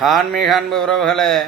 ஆன்மீக அன்பு உறவுகளே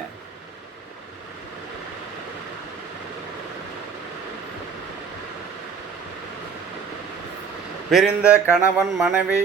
பிரிந்த கணவன் மனைவி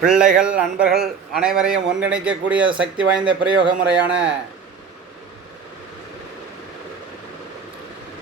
பிள்ளைகள் நண்பர்கள் அனைவரையும் ஒன்றிணைக்கக்கூடிய சக்தி வாய்ந்த பிரயோக முறையான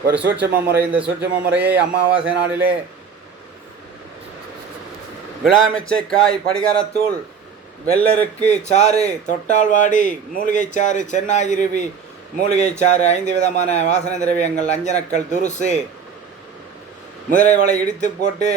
ஒரு சூட்சும முறை. இந்த சூட்சும முறையை அமாவாசை நாளிலே விழாமிச்சை காய் படிகாரத்தூள் வெள்ளருக்கு சாறு தொட்டால்வாடி மூலிகை சாறு சென்னாகிருவி மூலிகை சாறு ஐந்து விதமான வாசனை திரவியங்கள் அஞ்சனக்கல் துருசு முதலை வலை இடித்து போட்டு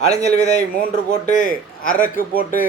அழிஞ்சல் விதை மூன்று போட்டு அரக்கு போட்டு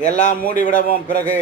எல்லாம் மூடி விடவும் பிறகு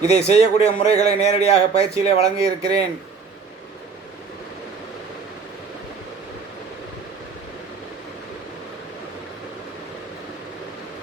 இதை செய்யக்கூடிய முறைகளை நேரடியாக பயிற்சியிலே வழங்கி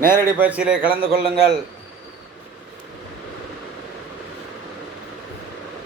நேரடி பயிற்சியிலே கலந்து கொள்ளுங்கள்.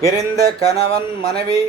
பிரிந்த கணவன் மனைவி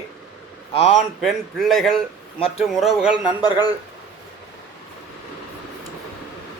ஆண் பெண் பிள்ளைகள் மற்றும் உறவுகள் நண்பர்கள்.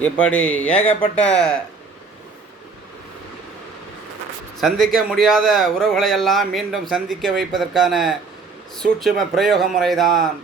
இப்படி ஏகப்பட்ட சந்திக்க முடியாத உறவுகளை எல்லாம் மீண்டும் சந்திக்க வைப்பதற்கான சூட்சும பிரயோக முறைதான்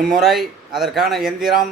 இம்முறை அதற்கான எந்திரம்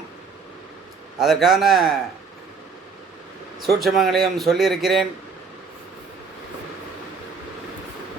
அதற்கான சூட்சுமங்களையும் சொல்லியிருக்கிறேன்.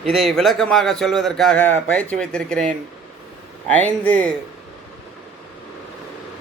இதை விளக்கமாக சொல்வதற்காக பயிற்சி வைத்திருக்கிறேன். ஐந்து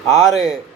ஆறு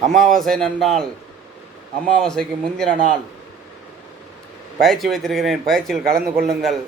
அமாவாசை நன்னாள் அமாவாசைக்கு முந்தின நாள். பயிற்சி வைத்திருக்கிறேன். பயிற்சியில் கலந்து கொள்ளுங்கள்.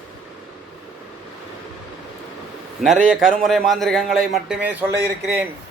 நிறைய கருமுறை மாந்திரிகங்களை மட்டுமே சொல்ல இருக்கிறேன்.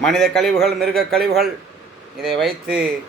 மனித கழிவுகள் மிருக கழிவுகள். இதை வைத்து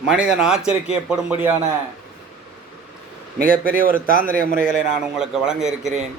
மனிதன் ஆச்சரிக்கப்படும்படியான மிகப்பெரிய ஒரு தாந்திரிக முறைகளை நான் உங்களுக்கு வழங்க இருக்கிறேன்.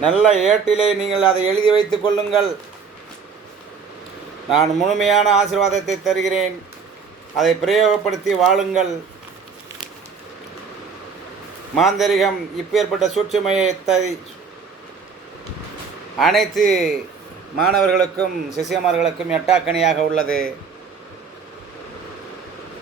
நல்ல ஏட்டிலே நீங்கள் அதை எழுதி வைத்துக் கொள்ளுங்கள். நான் முழுமையான ஆசீர்வாதத்தை தருகிறேன். அதை பிரயோகப்படுத்தி வாழுங்கள். மாந்தரிகம் இப்பேற்பட்ட சூட்சுமையத்தை அனைத்து மாணவர்களுக்கும் சிசியமார்களுக்கும் எட்டாக்கணியாக உள்ளது.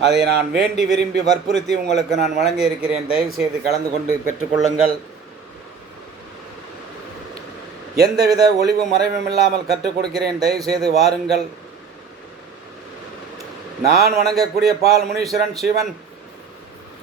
அதை நான் வேண்டி விரும்பி வற்புறுத்தி உங்களுக்கு நான் வழங்கி இருக்கிறேன். தயவுசெய்து கலந்து கொண்டு பெற்றுக்கொள்ளுங்கள். எந்தவித ஒளிவு மறைவும் இல்லாமல் கற்றுக் கொடுக்கிறேன். தயவுசெய்து வாருங்கள். நான் வணங்கக்கூடிய பால் முனீஸ்வரன் சிவன்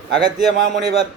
அகத்திய மாமுனிவர்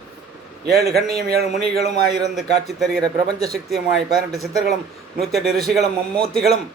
ஏழு கண்ணியும் ஏழு முனிகளுமாயிருந்து காட்சி தருகிற பிரபஞ்ச சக்தியுமாய் பதினெட்டு சித்தர்களும் நூற்றி எட்டு ரிஷிகளும் மும்மூர்த்திகளும்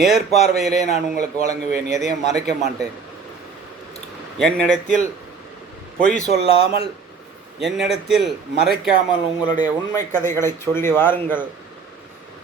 நேர்பார்வையிலே நான் உங்களுக்கு வழங்குவேன் எதையும் மறைக்க மாட்டேன். என்னிடத்தில் பொய் சொல்லாமல் என்னிடத்தில் மறைக்காமல் உங்களுடைய உண்மை கதைகளை சொல்லி வாருங்கள்.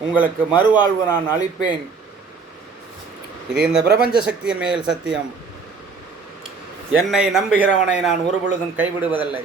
உங்களுக்கு மறுவாழ்வு நான் அளிப்பேன். இது இந்த பிரபஞ்ச சக்தியின் மேல் சத்தியம். என்னை நம்புகிறவனை நான் ஒருபொழுதும் கைவிடுவதில்லை.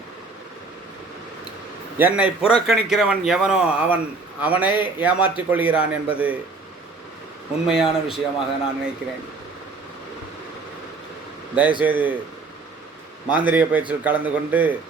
என்னை புறக்கணிக்கிறவன் எவனோ அவன் அவனே ஏமாற்றிக் கொள்கிறான் என்பது உண்மையான விஷயமாக நான் நினைக்கிறேன். தயவுசெய்து மாந்திரிக பயிற்சியில் கலந்து கொண்டு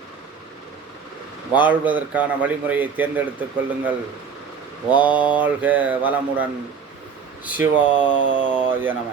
வாழ்வதற்கான வழிமுறையை தேர்ந்தெடுத்துக் கொள்ளுங்கள். வாழ்க வளமுடன். சிவாய நம.